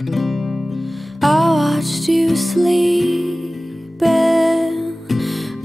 I watched you sleeping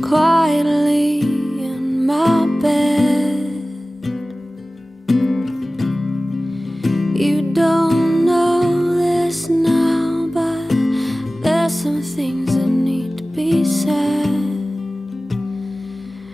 quietly in my bed. You don't know this now, but there's some things that need to be said,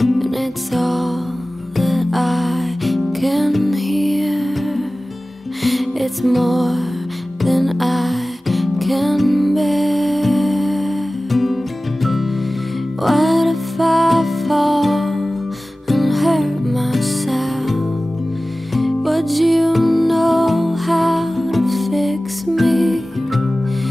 and it's all that I can hear. It's more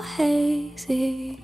go hazy.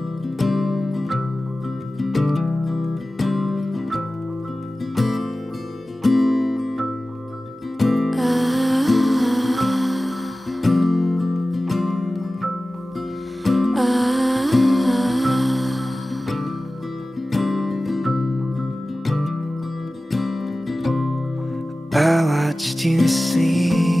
I watched you sleeping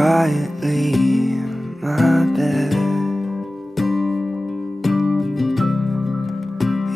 quietly in my bed.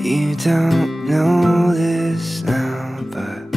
You don't know this now, but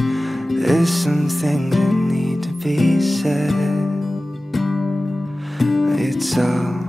there's some things that need to be said. It's all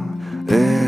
that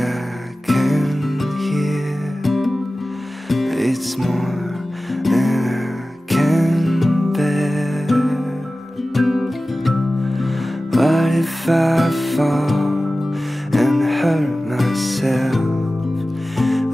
if I fall and hurt myself?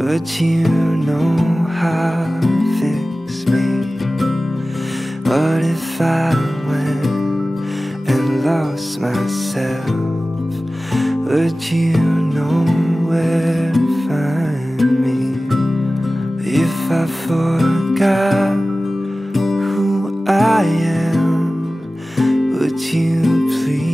Would you know how to fix me? What if I went and lost myself? Would you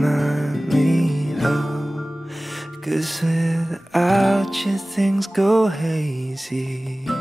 remind me? Oh, cause without you things go hazy.